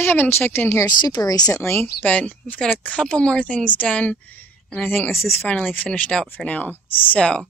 haven't checked in here super recently, but we've got a couple more things done, and I think this is finally finished out for now. So,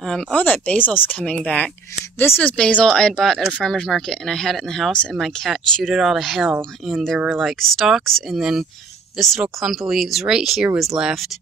um, oh, that basil's coming back. This was basil I had bought at a farmer's market, and I had it in the house, and my cat chewed it all to hell. And there were like stalks, and then this little clump of leaves right here was left.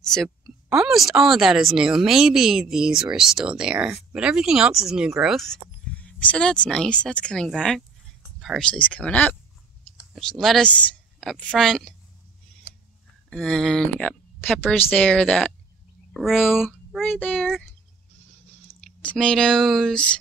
So almost all of that is new. Maybe these were still there, but everything else is new growth. So that's nice. That's coming back. Parsley's coming up. There's lettuce up front. And then got peppers there, that row right there tomatoes,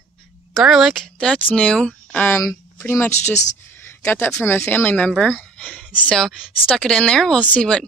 garlic, that's new. Um, pretty much just got that from a family member. So stuck it in there. We'll see what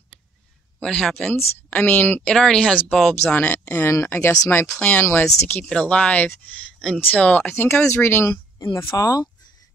what happens. I mean, it already has bulbs on it, and I guess my plan was to keep it alive until I think I was reading in the fall.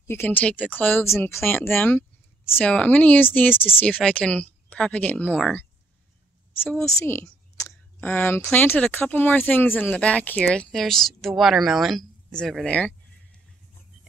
You can take the cloves and plant them. So I'm going to use these to see if I can propagate more. So we'll see. Um, planted a couple more things in the back here. There's the watermelon is over there.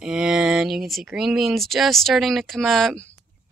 And you can see green beans just starting to come up.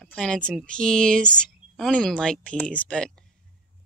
I planted some peas. I don't even like peas, but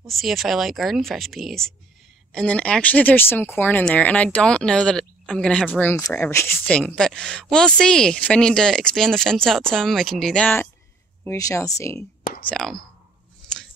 we'll see if I like garden fresh peas. And then actually there's some corn in there, and I don't know that I'm going to have room for everything, but we'll see. If I need to expand the fence out some, I can do that. We shall see. So,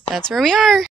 that's where we are.